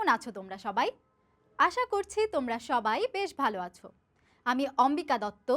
কেমন আছো তোমরা সবাই? আশা করছি তোমরা সবাই বেশ ভালো আছো। আমি অম্বিকা দত্ত,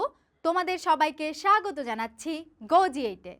তোমাদের সবাইকে স্বাগত জানাচ্ছি গোজি এইটে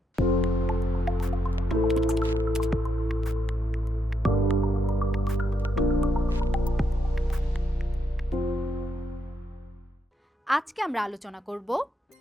আজকে আমরা আলোচনা করব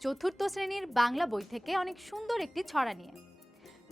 চতুর্থ শ্রেণির বাংলা বই থেকে অনেক সুন্দর একটি ছড়া নিয়ে।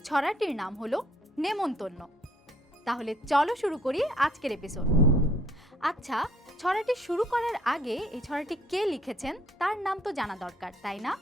ছড়াটির নাম হলো নেমন্তন্ন। তাহলে চলো শুরু করি আজকের এপিসোড আচ্ছা ছড়াটি শুরু করার আগে এই ছড়াটি কে লিখেছেন তার নাম তো জানা দরকার, তাই না?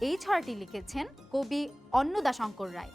এই ছড়াটি লিখেছেন কবি অন্নদাশঙ্কর রায়।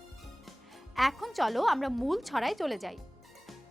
এখন চলো আমরা মূল ছড়ায় চলে যাই।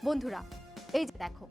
বন্ধুরা, এই যে দেখো,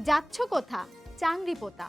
যাচ্ছ কোথা? চাংরি পোতা।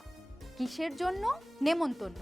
কিসের জন্য? নেমন্তন্ন।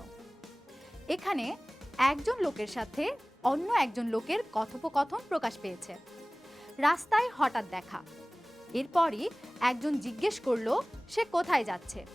এখানে একজন লোকের সাথে অন্য একজন লোকের কথোপকথন প্রকাশ পেয়েছে। রাস্তায় হঠাৎ দেখা। এরপরই একজন জিজ্ঞেস করল, সে কোথায় যাচ্ছে?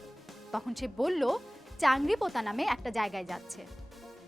তখন সে বলল, চাংরিপোতা নামে একটা জায়গায় যাচ্ছে।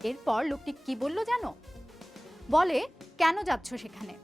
এরপর লোকটি কি বলল জানো? বলে, কেন যাচ্ছ সেখানে?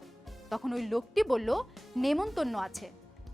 তখন ওই লোকটি বলল, নেমন্তন্ন আছে।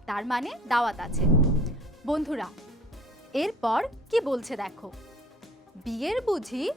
তার মানে দাওয়াত আছে। বন্ধুরা, এরপর কি বলছে দেখো। বিয়ের বুঝি?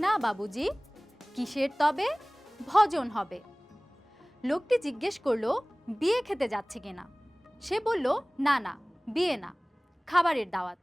না বাবুজি, কিসের তবে? ভজন হবে। লোকটি জিজ্ঞেস করল, বিয়ে খেতে যাচ্ছে কিনা সে বলল, না না, বিয়ে না, খাবারের দাওয়াত।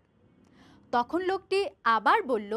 তখন লোকটি আবার বলল,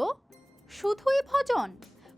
শুধুই ভোজন,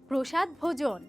প্রসাদ ভোজন,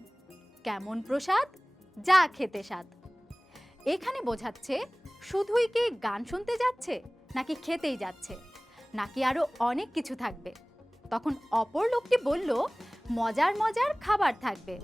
কেমন প্রসাদ? যা খেতে স্বাদ। এখানে বোঝাচ্ছে, শুধুই কি গান শুনতে যাচ্ছে, নাকি খেতেই যাচ্ছে, নাকি আরও অনেক কিছু থাকবে? তখন অপর লোকটি বলল, মজার মজার খাবার থাকবে।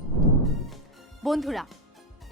বন্ধুরা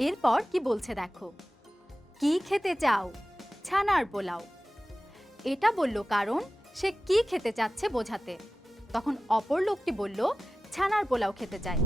এরপর কি বলছে দেখো? কি খেতে চাও? ছানার পোলাও। এটা বলল কারণ সে কি খেতে চাচ্ছে বোঝাতে। তখন অপর লোকটি বলল, ছানার পোলাও খেতে চায়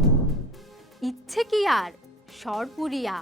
ইচ্ছে কি আর? সরপুরিয়া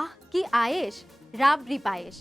আহ, কি আয়েস রাবড়ি পায়েস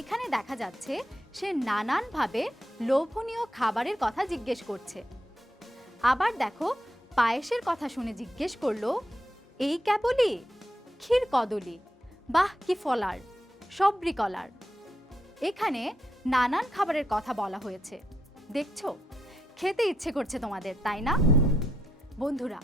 এখানে দেখা যাচ্ছে সে নানানভাবে লোভনীয় খাবারের কথা জিজ্ঞেস করছে। আবার দেখো পায়েসের কথা শুনে জিজ্ঞেস করল, এই কেবলই ক্ষীর কদলি। বাহ, কি ফলার, সবরি কলার। এখানে নানান খাবারের কথা বলা হয়েছে। দেখছ? খেতে ইচ্ছে করছে তোমাদের, তাই না? বন্ধুরা,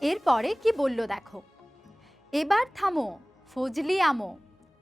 এরপরে কি বলল দেখো? এবার থামো, ফজলি আমো।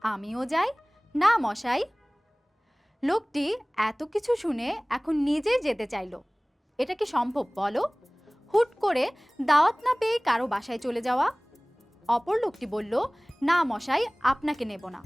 আমিও যাই, না মশাই? লোকটি এত কিছু শুনে এখন নিজেই যেতে চাইলো। এটা কি সম্ভব বলো? হুট করে দাওয়াত না পেয়ে কারও বাসায় চলে যাওয়া? অপর লোকটি বলল, না মশাই, আপনাকে নেব না।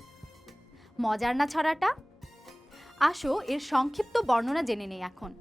মজার না ছড়াটা? আসো, এর সংক্ষিপ্ত বর্ণনা জেনে নেই এখন।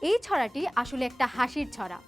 এই ছড়াটি আসলে একটা হাসির ছড়া।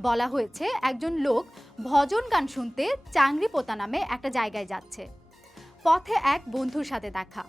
বলা হয়েছে, একজন লোক ভজন গান শুনতে চাংরি পোতা নামে একটা জায়গায় যাচ্ছে। পথে এক বন্ধুর সাথে দেখা।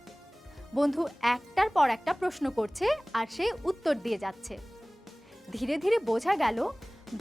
বন্ধু একটার পর একটা প্রশ্ন করছে আর সে উত্তর দিয়ে যাচ্ছে। ধীরে ধীরে বোঝা গেল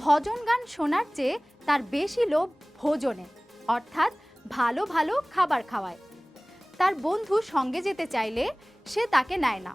ভজন গান শোনার চেয়ে তার বেশি লোভ ভোজনে, অর্থাৎ ভালো ভালো খাবার খাওয়ায়। তার বন্ধু সঙ্গে যেতে চাইলে সে তাকে নেয় না,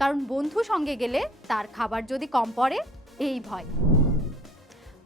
কারণ বন্ধু সঙ্গে গেলে তার খাবার যদি কম পড়ে, এই ভয়।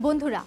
বন্ধুরা,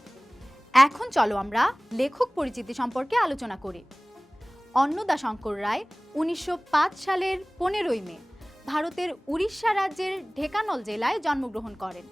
এখন চলো আমরা লেখক পরিচিতি সম্পর্কে আলোচনা করি। অন্নদা শঙ্কর রায় উনিশশো পাঁচ সালের পনেরোই মে, ভারতের উড়িষ্যা রাজ্যের ঢেকানল জেলায় জন্মগ্রহণ করেন।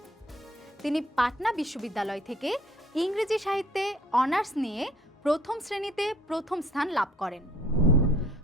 তিনি পাটনা বিশ্ববিদ্যালয় থেকে ইংরেজি সাহিত্যে অনার্স নিয়ে প্রথম শ্রেণীতে প্রথম স্থান লাভ করেন।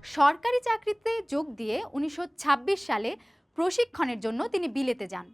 সরকারি চাকরিতে যোগ দিয়ে উনিশশো ছাব্বিশ সালে প্রশিক্ষণের জন্য তিনি বিলেতে যান।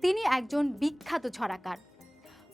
তিনি একজন বিখ্যাত ছড়াকার।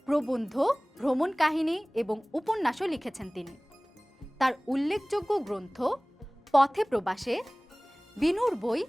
প্রবন্ধ, ভ্রমণ কাহিনী এবং উপন্যাসও লিখেছেন তিনি। তার উল্লেখযোগ্য গ্রন্থ, পথে প্রবাসে, বিনুর বই,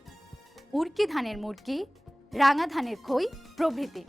উর্কি ধানের মুরকি রাঙা ধানের খই প্রভৃতি।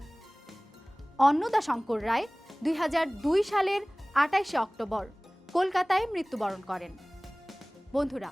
অন্নদা শঙ্কর রায় দুই হাজার দুই সালের আটাইশে অক্টোবর কলকাতায় মৃত্যুবরণ করেন। বন্ধুরা,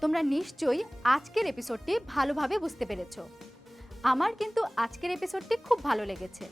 তোমরা নিশ্চয়ই আজকের এপিসোডটি ভালোভাবে বুঝতে পেরেছ। আমার কিন্তু আজকের এপিসোডটি খুব ভালো লেগেছে।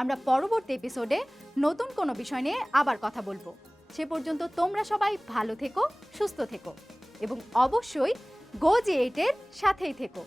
আমরা পরবর্তী এপিসোডে নতুন কোনো বিষয় নিয়ে আবার কথা বলব। সে পর্যন্ত তোমরা সবাই ভালো থেকো, সুস্থ থেকো এবং অবশ্যই গো জি এইটের সাথেই থেকো।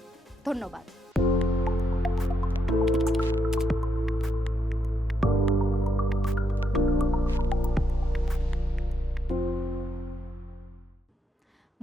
ধন্যবাদ।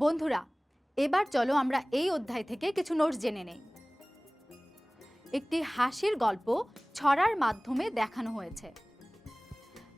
বন্ধুরা, এবার চলো আমরা এই অধ্যায় থেকে কিছু নোটস জেনে নেই। একটি হাসির গল্প ছড়ার মাধ্যমে দেখানো হয়েছে।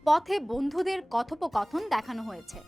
পথে বন্ধুদের কথোপকথন দেখানো হয়েছে।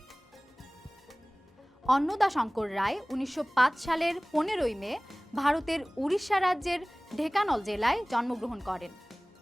অন্নদা শঙ্কর রায় উনিশশো পাঁচ সালের পনেরোই মে ভারতের উড়িষ্যা রাজ্যের ঢেকানল জেলায় জন্মগ্রহণ করেন।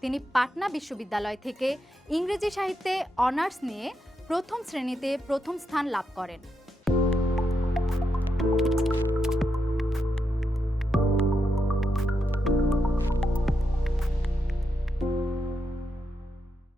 তিনি পাটনা বিশ্ববিদ্যালয় থেকে ইংরেজি সাহিত্যে অনার্স নিয়ে প্রথম শ্রেণীতে প্রথম স্থান লাভ করেন।